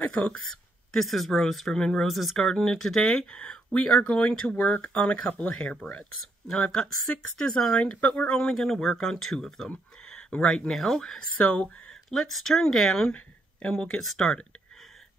Hi folks, this is Rose from In Rose's Garden and today we are going to work on a couple of hair barrettes. Now I've got six designed but we're only going to work on two of them right now. So let's turn down and we'll get started.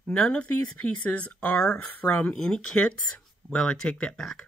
None of these pieces are from any kits. Well, I take that back.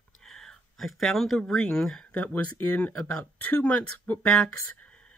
I found the ring that was in about two months back's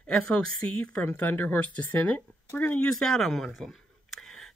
FOC from Thunder Horse Senate. We're going to use that on one of them.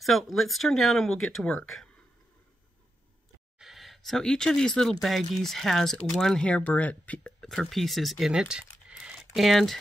So let's turn down and we'll get to work. So each of these little baggies has one hair barrette for pieces in it. And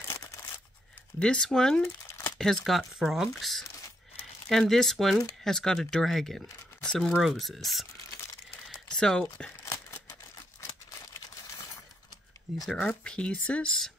this one has got frogs. And this one has got a dragon, some roses. So these are our pieces.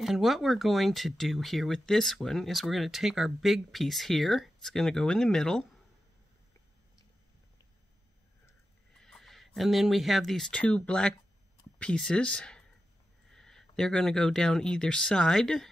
And what we're going to do here with this one is we're going to take our big piece here. It's going to go in the middle. And then we have these two black pieces. They're going to go down either side.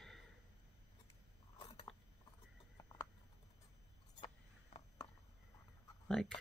Like,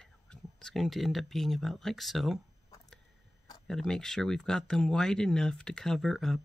it's going to end up being about like so. Got to make sure we've got them wide enough to cover up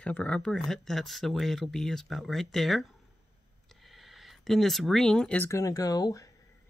cover our barrette. That's the way it'll be is about right there. Then this ring is going to go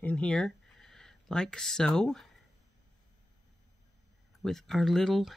in here like so with our little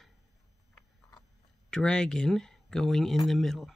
dragon going in the middle.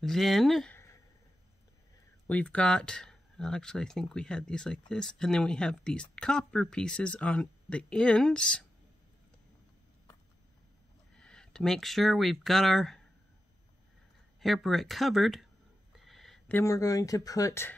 Then we've got, actually I think we had these like this, and then we have these copper pieces on the ends to make sure we've got our hair barrette covered. Then we're going to put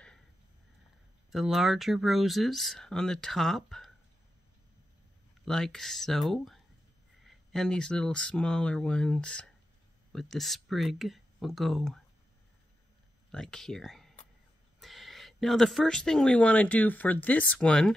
the larger roses on the top, like so. And these little smaller ones with the sprig will go like here. Now the first thing we want to do for this one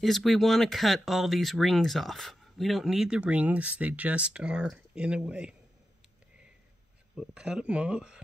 is we want to cut all these rings off. We don't need the rings, they just are in a way. So we'll cut them off.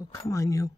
Oh, come on, you.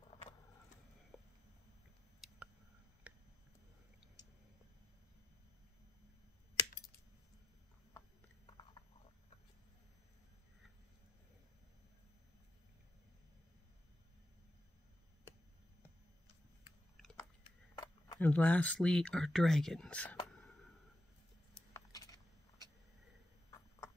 And lastly, are dragons.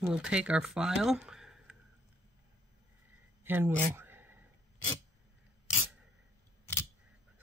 We'll take our file and we'll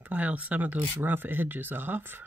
file some of those rough edges off.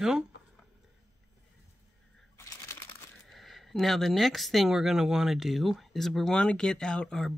Go. Now the next thing we're going to want to do is we want to get out our,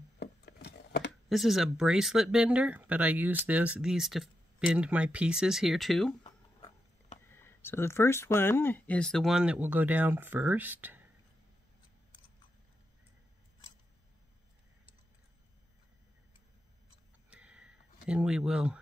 this is a bracelet bender, but I use this, these to bend my pieces here too. So the first one is the one that will go down first. Then we will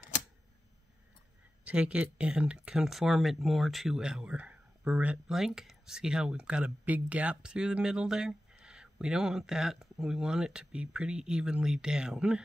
take it and conform it more to our barrette blank. See how we've got a big gap through the middle there? We don't want that. We want it to be pretty evenly down.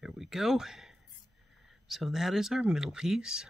There we go. So that is our middle piece.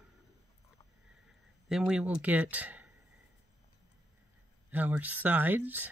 Then we will get our sides.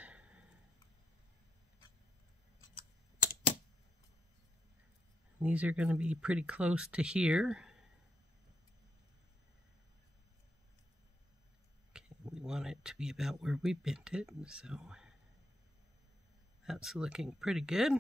These are going to be pretty close to here. we want it to be about where we bent it. So that's looking pretty good.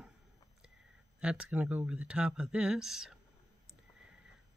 That's going to go over the top of this.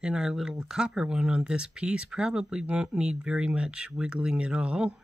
Then our little copper one on this piece probably won't need very much wiggling at all.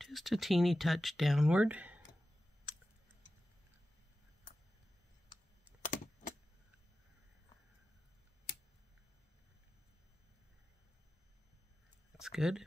Just a teeny touch downward. Good.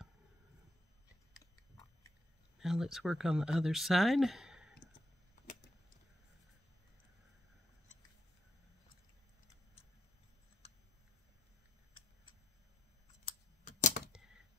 Now let's work on the other side.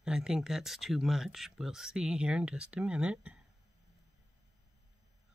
I think that's too much. We'll see here in just a minute.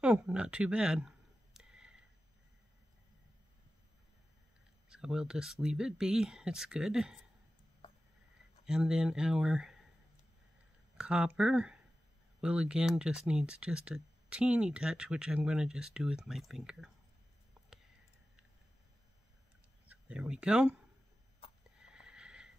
Oh, not too bad. So we'll just leave it be. It's good. And then our copper will again just needs just a teeny touch, which I'm going to just do with my finger. So there we go.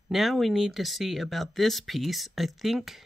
Now we need to see about this piece. I think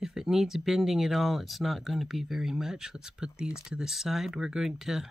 if it needs bending at all, it's not going to be very much. Let's put these to the side. We're going to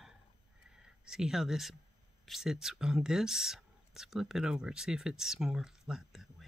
see how this sits on this. Let's flip it over, see if it's more flat that way.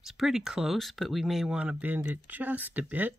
It's pretty close, but we may want to bend it just a bit.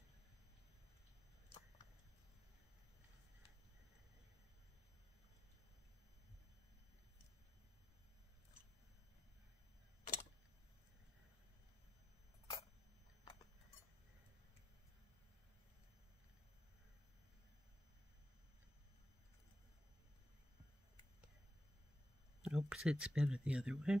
Nope, it's better the other way.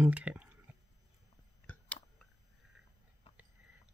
Okay.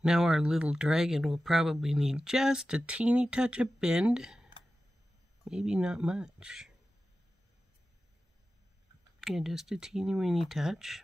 Now our little dragon will probably need just a teeny touch of bend. Maybe not much. Yeah, just a teeny weeny touch.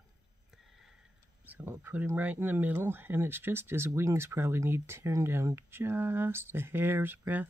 So we'll put him right in the middle, and it's just his wings probably need turned down just a hair's breadth.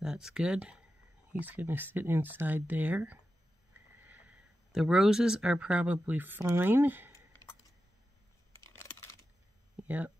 That's good. He's going to sit inside there. The roses are probably fine. Yep.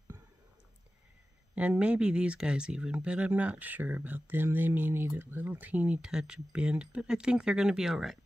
And maybe these guys even, but I'm not sure about them. They may need a little teeny touch of bend, but I think they're going to be all right.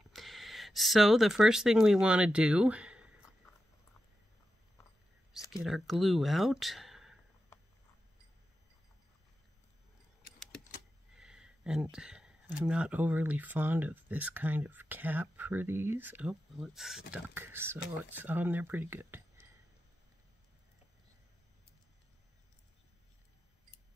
So the first thing we want to do is get our glue out. And I'm not overly fond of this kind of cap for these. Oh, well, it's stuck, so it's on there pretty good.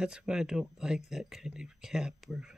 That's why I don't like that kind of cap. We've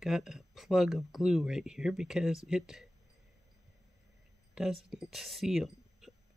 got a plug of glue right here because it doesn't seal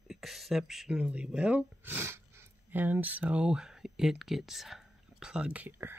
exceptionally well. And so it gets a plug here.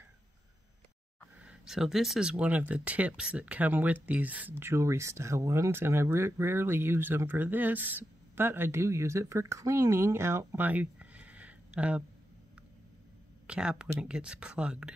So this is one of the tips that come with these jewelry style ones, and I rarely use them for this, but I do use it for cleaning out my uh, cap when it gets plugged.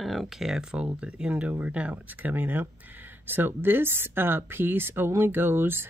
Okay, I fold the end over now, it's coming out. So this uh, piece only goes,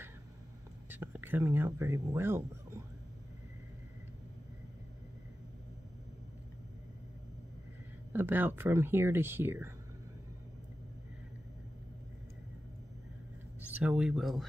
it's not coming out very well though. About from here to here. So we will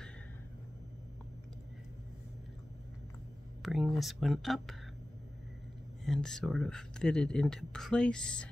bring this one up and sort of fit it into place.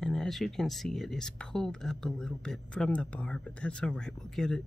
And as you can see, it is pulled up a little bit from the bar, but that's all right. We'll get it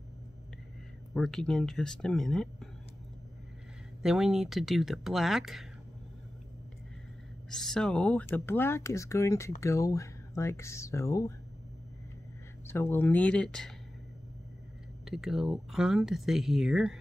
working in just a minute. Then we need to do the black. So the black is going to go like so. So we'll need it to go onto the here.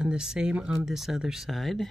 And the same on this other side.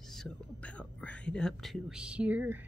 So about right up to here.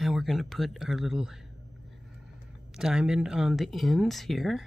Now we're going to put our little diamond on the ends here.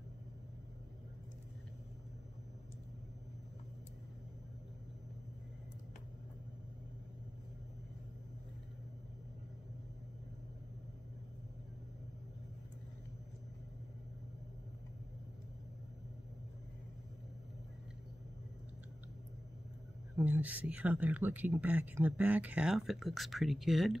See how they're looking back in the back half. It looks pretty good.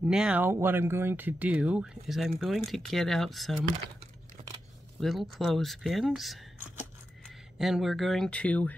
Now what I'm going to do is I'm going to get out some little clothespins and we're going to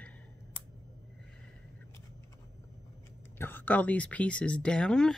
hook all these pieces down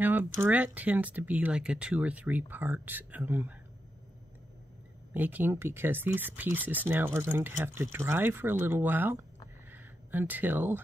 Now a barrette tends to be like a two or three part um, making because these pieces now are going to have to dry for a little while until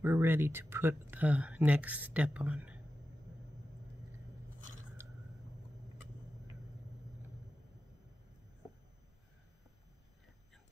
we're ready to put the next step on.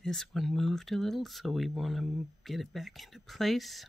This one moved a little, so we want to get it back into place.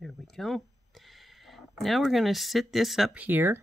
There we go. Now we're going to sit this up here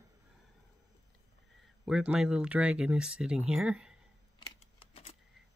where my little dragon is sitting here.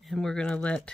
And we're going to let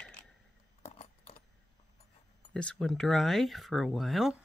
this one dry for a while.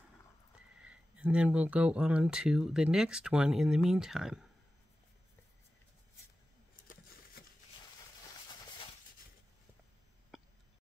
And then we'll go on to the next one in the meantime.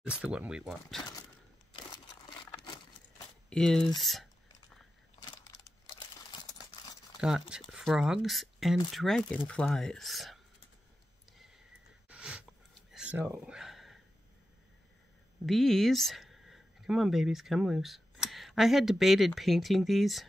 This is the one we want. Is got frogs and dragonflies. So these, come on babies, come loose. I had debated painting these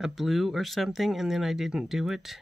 a blue or something and then I didn't do it.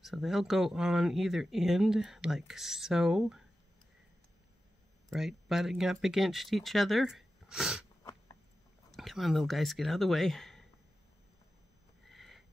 So they'll go on either end like so, right butting up against each other. Come on little guys, get out of the way.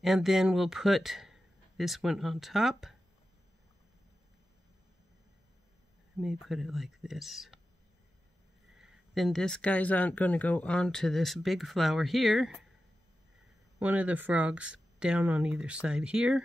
And then we'll put this one on top. Let me put it like this. Then this guy's going to go onto this big flower here. One of the frogs down on either side here.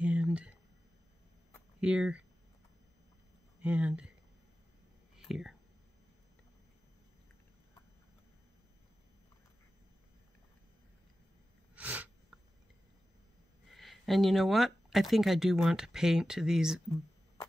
And here and here. And you know what? I think I do want to paint these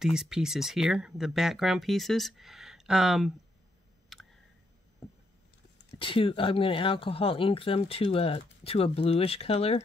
these pieces here, the background pieces. Um, to I'm going to alcohol ink them to a to a bluish color.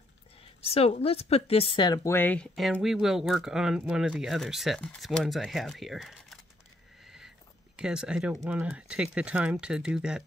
So let's put this set away and we will work on one of the other sets ones I have here. Because I don't want to take the time to do that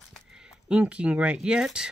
inking right yet.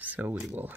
So we will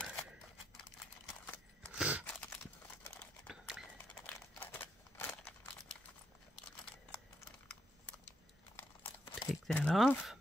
take that off.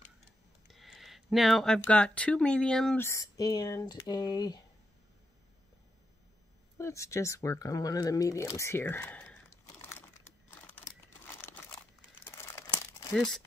Now I've got two mediums and a, let's just work on one of the mediums here. This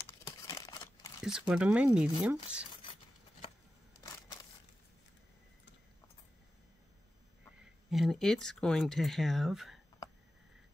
is one of my mediums. And it's going to have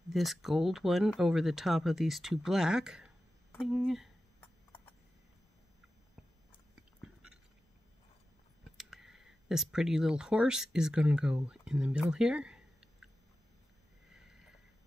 this gold one over the top of these two black. Ding. This pretty little horse is going to go in the middle here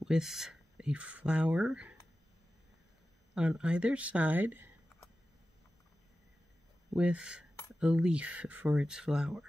with a flower on either side with a leaf for its flower.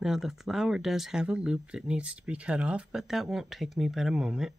Now the flower does have a loop that needs to be cut off, but that won't take me but a moment.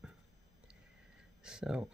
So,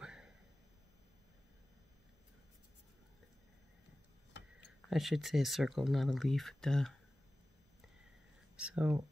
I should say a circle, not a leaf, duh. So,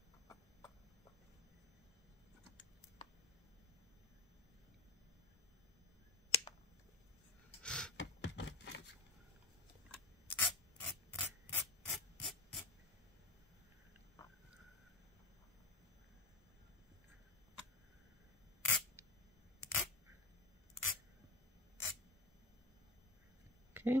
Okay.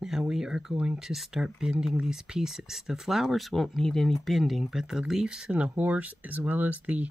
Now we are going to start bending these pieces. The flowers won't need any bending, but the leaves and the horse, as well as the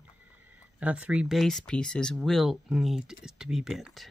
uh, three base pieces, will need to be bent.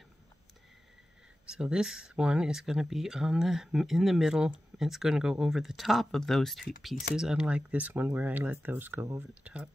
So this one is going to be on the in the middle. It's going to go over the top of those two pieces, unlike this one where I let those go over the top.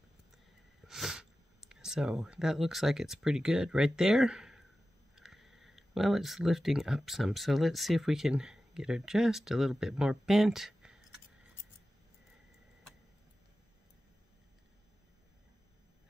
So that looks like it's pretty good right there. Well, it's lifting up some, so let's see if we can get her just a little bit more bent.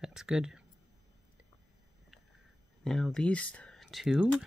That's good. Now these two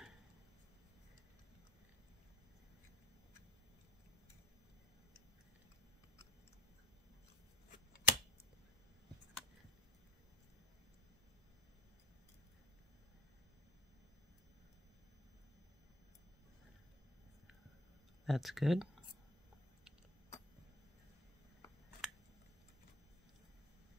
That's good.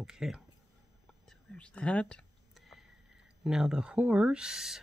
Okay, so there's that. Now the horse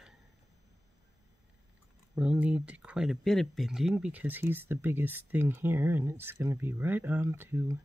will need quite a bit of bending because he's the biggest thing here and it's going to be right on to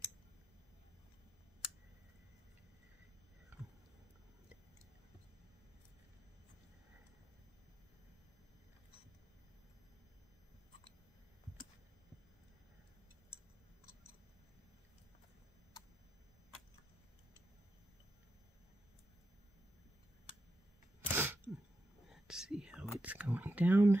see how it's going down.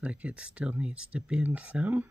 Looks like it still needs to bend some.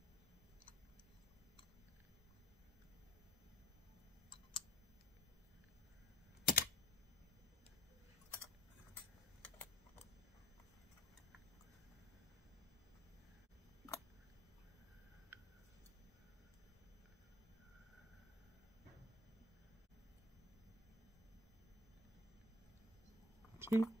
Okay.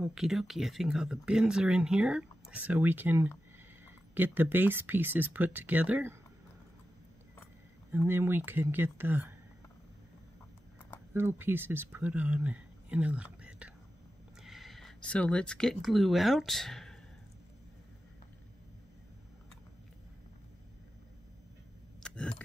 Okie dokie, I think all the bins are in here so we can get the base pieces put together and then we can get the little pieces put on in a little bit. So let's get glue out. Ugh.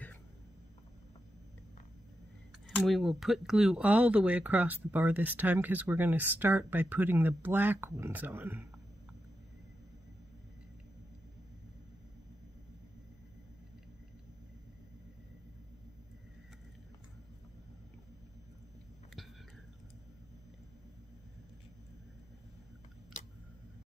And we will put glue all the way across the bar this time because we're going to start by putting the black ones on.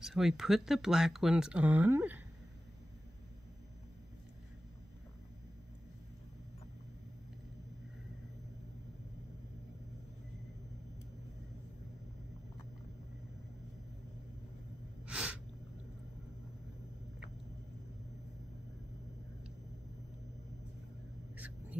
So we put the black ones on.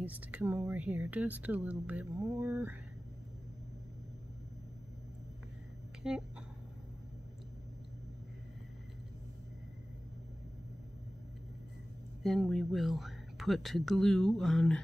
needs to come over here just a little bit more. Okay. Then we will put glue on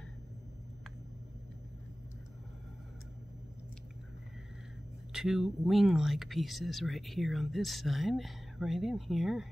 two wing-like pieces right here on this side, right in here,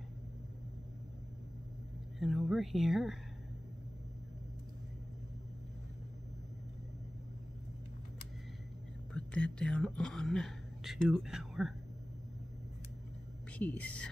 and over here. Put that down on to our piece.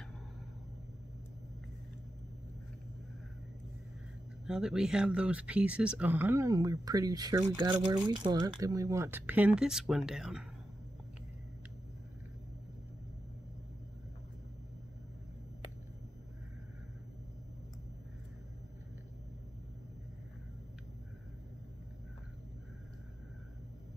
Now that we have those pieces on and we're pretty sure we got it where we want, then we want to pin this one down.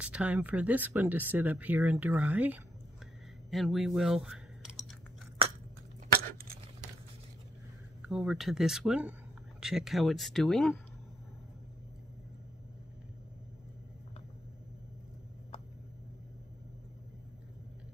It's time for this one to sit up here and dry. And we will go over to this one, check how it's doing.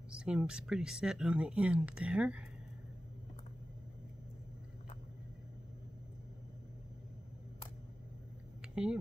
Seems pretty set on the end there. Okay.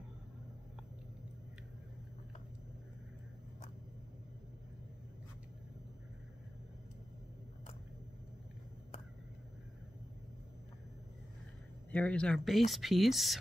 There is our base piece.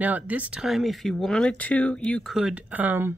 Now at this time, if you wanted to, you could, um,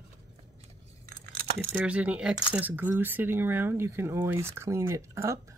if there's any excess glue sitting around, you can always clean it up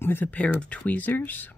with a pair of tweezers.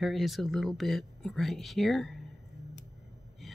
There is a little bit right here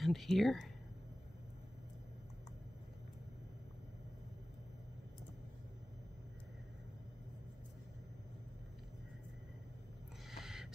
and here.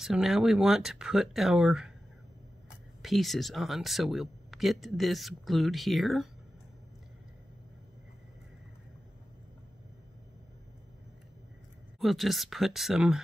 So now we want to put our pieces on. So we'll get this glued here. We'll just put some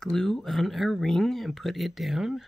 glue on our ring and put it down.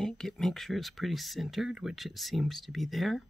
Okay, get make sure it's pretty centered, which it seems to be there.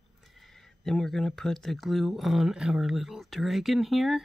Then we're going to put the glue on our little dragon here.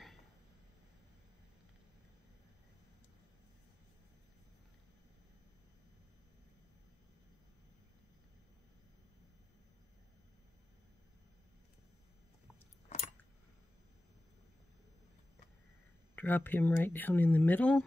Drop him right down in the middle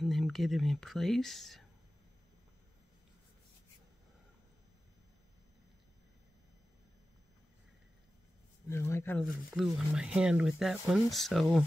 and then get him in place. Now I got a little glue on my hand with that one, so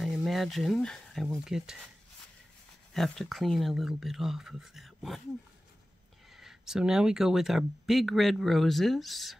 I imagine I will get have to clean a little bit off of that one. So now we go with our big red roses.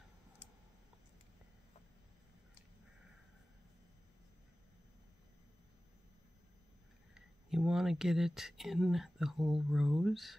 You want to get it in the whole rose.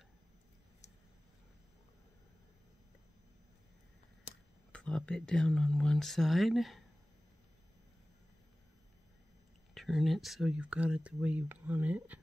Plop it down on one side. Turn it so you've got it the way you want it.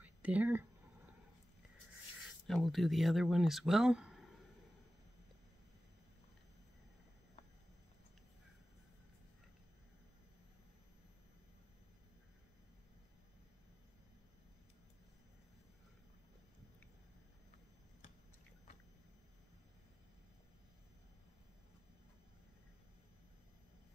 Right there. Now we'll do the other one as well.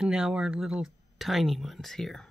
And now our little tiny ones here.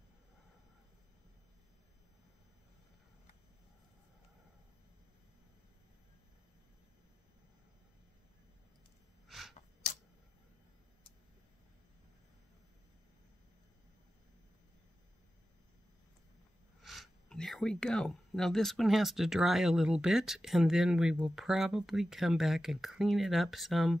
There we go. Now this one has to dry a little bit and then we will probably come back and clean it up some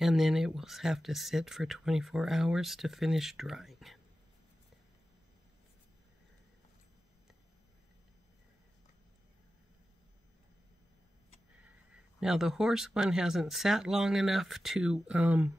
and then it will have to sit for 24 hours to finish drying. Now the horse one hasn't sat long enough to um,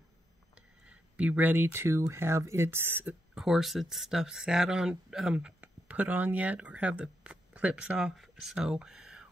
be ready to have its horse its stuff sat on um, put on yet or have the clips off, so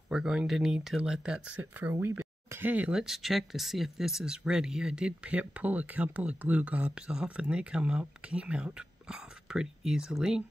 we're going to need to let that sit for a wee bit. Okay, let's check to see if this is ready. I did pull a couple of glue gobs off and they come out came out off pretty easily.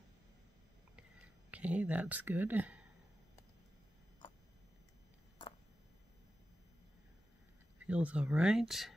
Okay, that's good. Feels all right.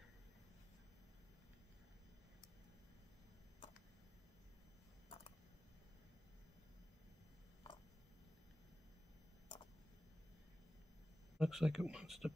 Looks like it wants to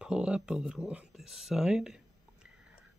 pull up a little on this side.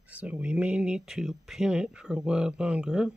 So we may need to pin it for a while longer.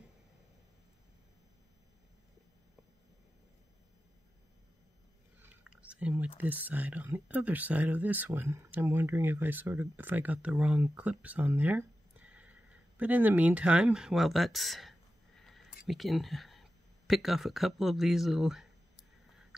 Same with this side. On the other side of this one, I'm wondering if I sort of, if I got the wrong clips on there. But in the meantime, while that's, we can pick off a couple of these little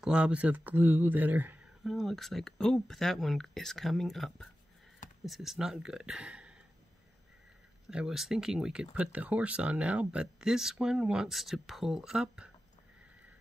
globs of glue that are well, looks like, oh, that one is coming up. This is not good. I was thinking we could put the horse on now, but this one wants to pull up.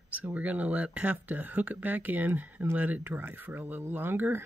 So we're going to let have to hook it back in and let it dry for a little longer.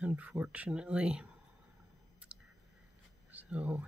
Unfortunately, so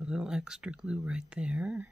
a little extra glue right there.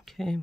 Okay.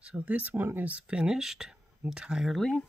So this one is finished entirely.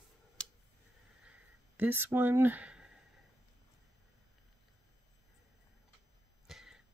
This one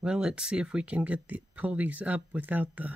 Well, let's see if we can get the pull these up without the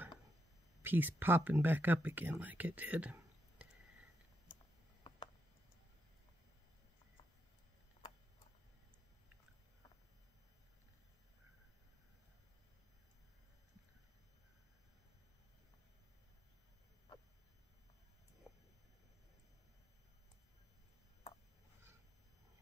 piece popping back up again like it did.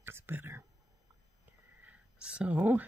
It's better. So,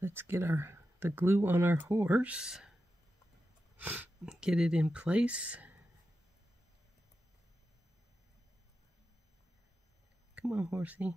Let's get our the glue on our horse. Get it in place. Come on, horsey.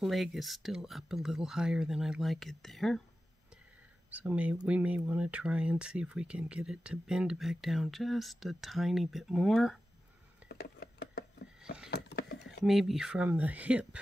Leg is still up a little higher than I like it there. So may, we may want to try and see if we can get it to bend back down just a tiny bit more maybe from the hip.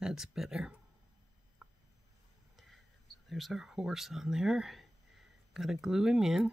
That's better. So there's our horse on there. Got to glue him in.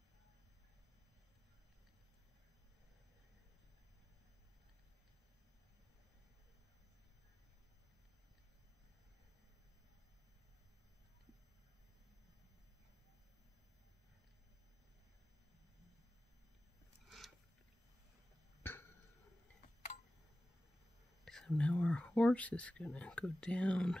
So now our horse is going to go down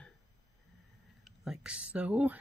like so.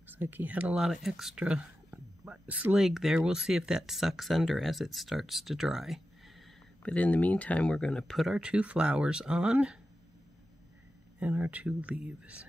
Looks like he had a lot of extra leg there. We'll see if that sucks under as it starts to dry. But in the meantime, we're going to put our two flowers on and our two leaves.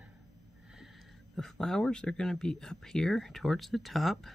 The flowers are going to be up here towards the top.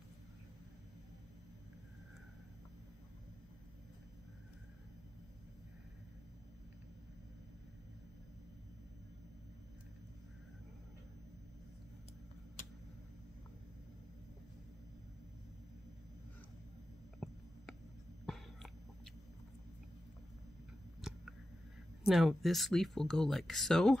Now this leaf will go like so.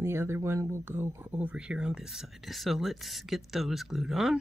And the other one will go over here on this side. So let's get those glued on.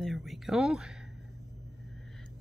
There we go.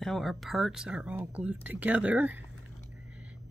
Now our parts are all glued together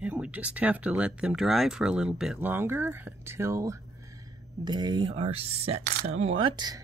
and we just have to let them dry for a little bit longer until they are set somewhat.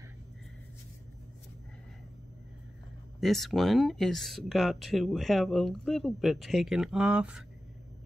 This one is got to have a little bit taken off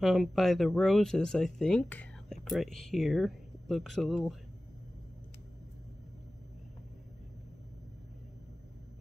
um, by the roses, I think. Like right here, looks a little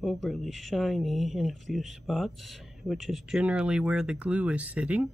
overly shiny in a few spots, which is generally where the glue is sitting.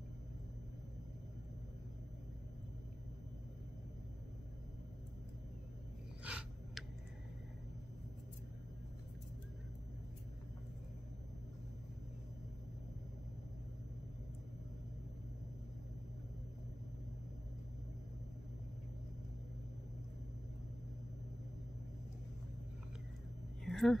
here.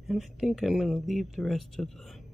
And I think I'm going to leave the rest of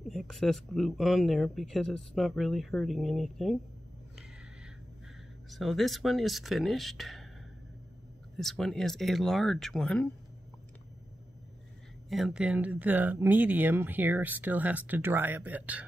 the excess glue on there because it's not really hurting anything. So this one is finished. This one is a large one. And then the medium here still has to dry a bit.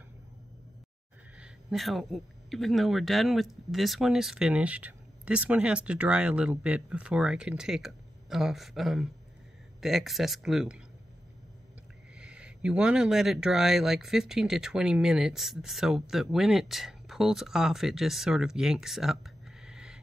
Now, even though we're done with this one is finished, this one has to dry a little bit before I can take off um, the excess glue. You want to let it dry like 15 to 20 minutes so that when it pulls off, it just sort of yanks up.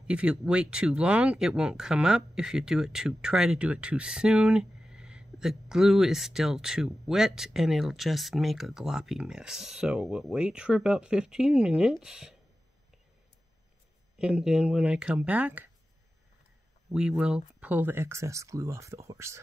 If you wait too long, it won't come up. If you do it too, try to do it too soon, the glue is still too wet and it'll just make a gloppy mess. So we'll wait for about 15 minutes. And then when I come back, we will pull the excess glue off the horse.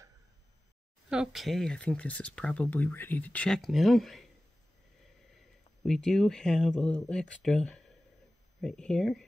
Okay, I think this is probably ready to check now. We do have a little extra right here.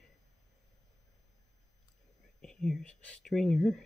Here's a stringer.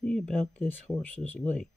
See about this horse's leg.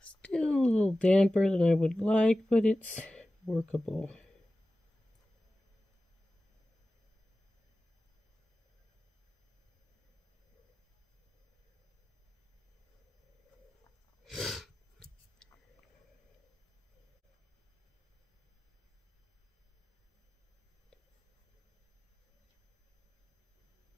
Still a little damper than I would like, but it's workable.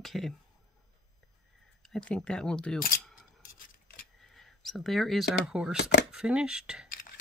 Okay. I think that will do. So there is our horse finished,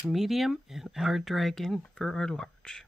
medium, and our dragon for our large.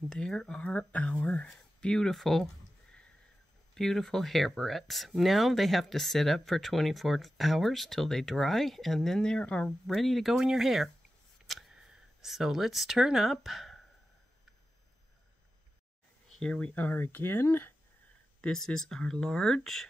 There are our beautiful, beautiful hair barrettes. Now they have to sit up for 24 hours till they dry, and then they are ready to go in your hair. So let's turn up. Here we are again. This is our large.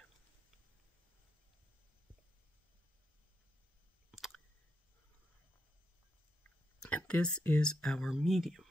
And this is our medium.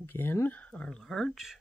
Again, our large.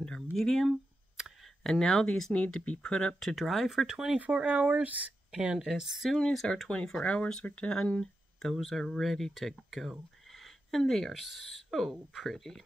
And our medium. And now these need to be put up to dry for 24 hours. And as soon as our 24 hours are done, those are ready to go. And they are so pretty.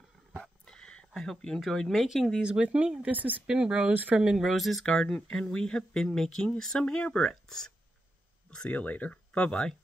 I hope you enjoyed making these with me. This has been Rose from In Rose's Garden, and we have been making some hair barrettes. We'll see you later. Bye-bye.